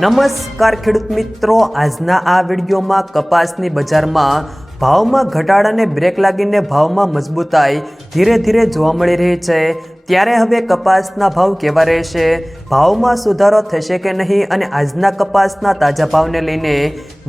નમસ્કાર ખેડૂત મિત્રો, આજના આ વિડીયોમાં કપાસની બજારમાં ભાવમાં ઘટાડાને બ્રેક લાગીને ભાવમાં મજબૂતાઈ ધીરે ધીરે જોવા મળી રહી છે. ત્યારે હવે કપાસના ભાવ કેવા રહેશે? ભાવમાં સુધારો થશે કે નહીં? અને આજના કપાસના તાજા ભાવને લઈને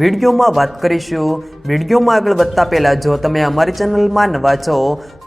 વિડીયોમાં વાત કરીશું. વિડીયોમાં આગળ વધતા પહેલાં જો તમે અમારી ચેનલમાં નવા છો,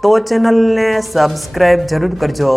તો ચેનલને સબસ્ક્રાઈબ જરૂર કરજો.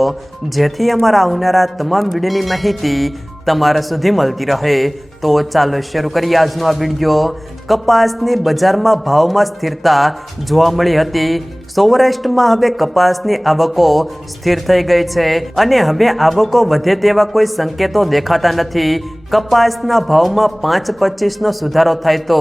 જેથી અમારા આવનારા તમામ વિડીયોની માહિતી તમારા સુધી મળતી રહે. તો ચાલો શરૂ કરીએ આજનો આ વીડિયો. કપાસની બજારમાં ભાવમાં સ્થિરતા જોવા મળી હતી. સૌરાષ્ટ્રમાં હવે કપાસની આવકો સ્થિર થઈ ગઈ છે. અને હવે આવકો વધે તેવા કોઈ સંકેતો દેખાતા નથી. કપાસના ભાવમાં પાંચ પચીસનો સુધારો થાય તો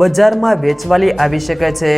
બજારમાં વેચવાલી આવી શકે છે.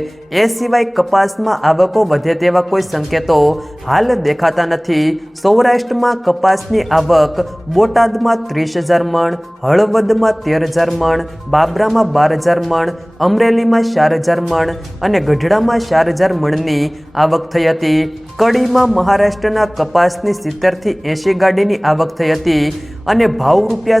એ સિવાય કપાસમાં આવકો વધે તેવા કોઈ સંકેતો હાલ દેખાતા નથી. સૌરાષ્ટ્રમાં કપાસની આવક બોટાદમાં ત્રીસ હજાર મણ, હળવદમાં તેર હજાર મણ, બાબરામાં બાર હજાર મણ, અમરેલીમાં ચાર હજાર મણ અને ગઢડામાં ચાર હજાર મણની આવક થઈ હતી. કડીમાં મહારાષ્ટ્રના કપાસની સિત્તેરથી એંશી ગાડીની આવક થઈ હતી અને ભાવ રૂપિયા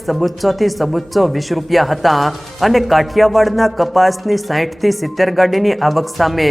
સબુચ્ચોથી સબુચ્ચો વીસ રૂપિયા હતા અને કાઠિયાવાડના કપાસની સાહીઠથી સિત્તેર ગાડીની આવક સામે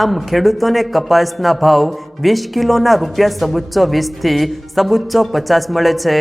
આમ ખેડૂતોને કપાસના ભાવ વીસ કિલોના રૂપિયા સબુચ્ચો વીસથી સબુચ્ચો પચાસ મળે છે.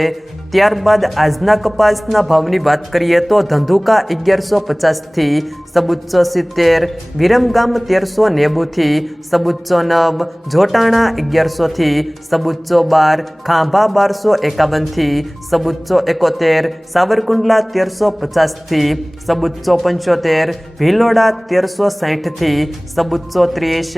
ત્યારબાદ આજના કપાસના ભાવની વાત કરીએ તો ધંધુકા અગિયારસો પચાસથી સબુચ્ચો સિત્તેર વિરમગામ તેરસો નેવુંથી, સબુચ્ચો નવ, જોટાણા અગિયારસોથી, સબુચ્ચો બાર, ખાંભા બારસો એકાવનથી, સબુચ્ચો એકોતેર, સાવરકુંડલા તેરસો પચાસથી, સબુચ્ચો પંચોતેર, ભીલોડા તેરસો સાહીઠથી, સબુચ્ચો ત્રીસ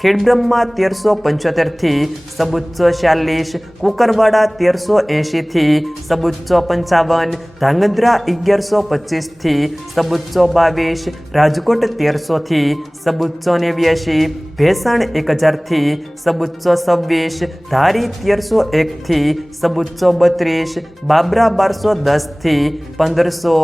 ખેડબ્રહ્મા તેરસો પંચોતેરથી, સબુચ્ચો ચાલીસ, કુકરવાડા તેરસો એંશીથી, સબુચ્ચો પંચાવન, ધાંગધ્રા અગિયારસો પચીસથી, સબુચ્ચો બાવીસ રાજકોટ તેરસોથી સબુચ્ચો નેવ્યાશી, ભેસાણ એક હજારથી સબુચ્ચો છવ્વીસ, ધારી તેરસો એકથી સબુચ્ચો બત્રીસ, બાબરા બારસો દસથી પંદરસો,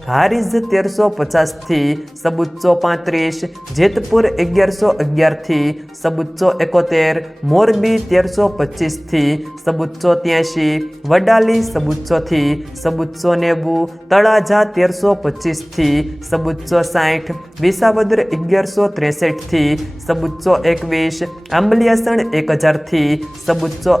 હારીજ તેરસો પચાસથી સબુચ્ચો પાંત્રીસ, જેતપુર અગિયારસો અગિયારથી સબુચ્ચો એકોતેર, મોરબી તેરસો પચીસથી સબુચ્ચો ત્યાંશી, વડાલી સબુચ્ચોથી સબુચ્ચો નેવું, તળાજા તેરસો પચીસથી સબુચ્ચો સાઠ વિસાવદર અગિયારસો ત્રેસઠથી સબુચ્ચો એકવીસ, આંબલિયાસણ એક હજારથી સબુચ્ચો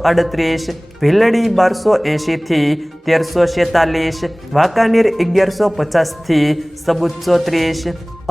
અડત્રીસ ભીલડી બારસો એંશીથી તેરસો છેતાલીસ, વાંકાનેર અગિયારસો પચાસથી સબુચ્ચો ત્રીસ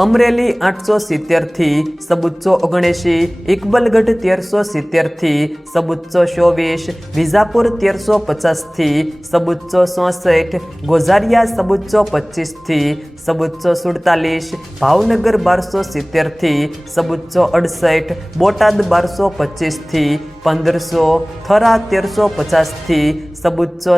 અમરેલી આઠસો સિત્તેરથી સબુચ્ચો ઓગણએંશી, ઇકબલગઢ તેરસો સિત્તેરથી સબુચ્ચો ચોવીસ, વિજાપુર તેરસો પચાસથી સબુચ્ચો ચોસઠ ગોઝારિયા સબુચ્ચો પચીસથી સબુચ્ચો સુડતાલીસ, ભાવનગર બારસો સિત્તેરથી સબુચ્ચો અડસઠ, બોટાદ બારસો પચીસથી પંદરસો, થરા તેરસો પચાસથી સબુચ્ચો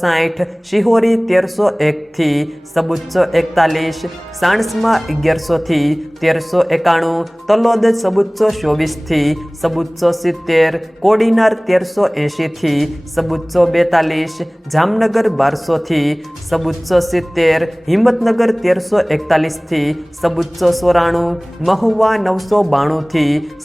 સાઠ શિહોરી તેરસો એકથી સબુચ્ચો એકતાલીસ, સાણસમાં અગિયારસોથી તેરસો એકાણું, તલોદ સબુચ્ચો ચોવીસથી સબુચ્ચો સિત્તેર, કોડીનાર તેરસો એંશીથી સબુચ્ચો બેતાલીસ, જામનગર બારસોથી સબુચ્ચો સિત્તેર, હિંમતનગર તેરસો એકતાલીસથી સબુચ્ચો સોરાણું મહુવા નવસો બાણુંથી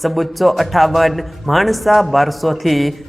સબુચ્ચો અઠાવન, માણસા બારસોથી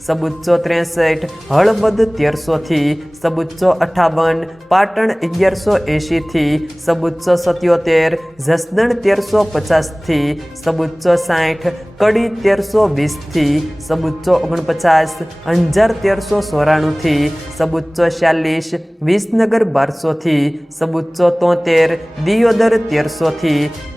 સબુચ્ચો ત્રેસઠ, હળવદ તેરસોથી સબુચ્ચો અઠાવન, પાટણ અગિયારસો એંશીથી સબુચ્ચો સત્યોતેર, જસદણ તેરસો પચાસથી સબુચ્ચો સાઠ, કડી તેરસો વીસથી સબુચ્ચો ઓગણપચાસ, અંજાર તેરસો સોરાણુંથી સબુચ્ચો ચાલીસ, વિસનગર બારસોથી સબુચ્ચો તોતેર, દિયોદર તેરસોથી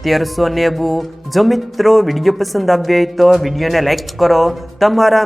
તેરસો નેવું. જો મિત્રો વીડિયો પસંદ આવ્યો હોય તો વિડીયોને લાઈક કરો. તમારા